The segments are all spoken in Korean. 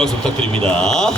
연습 부탁드립니다.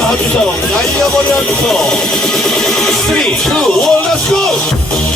하주서 날려버려 하주서 3, 2, 1, let's go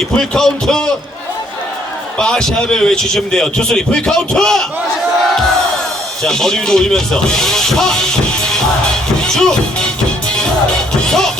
투수리 풀카운트. 빠샤를 외치시면 돼요. 투수리 풀카운트. 자 머리 위로 올리면서 서